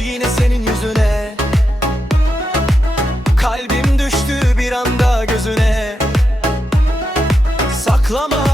yine senin yüzüne. Kalbim düştü bir anda gözüne. Saklama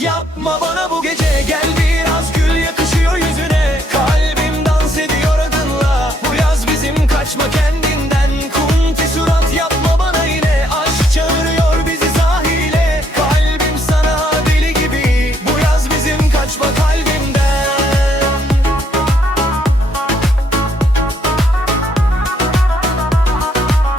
Yapma bana bu gece. Gel biraz gül yakın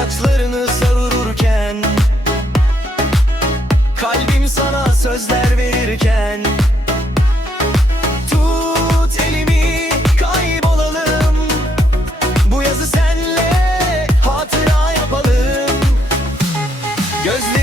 saçlarını savururken Kalbim sana sözler verirken Tut elimi kaybolalım. Bu yazı senle hatıra yapalım. Gözlerin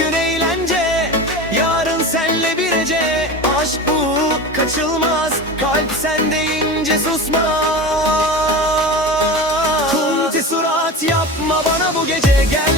bugün eğlence Yarın senle bir ece Aşk bu kaçılmaz Kalp sende ince susmaz Kunti surat yapma bana bu gece. Gel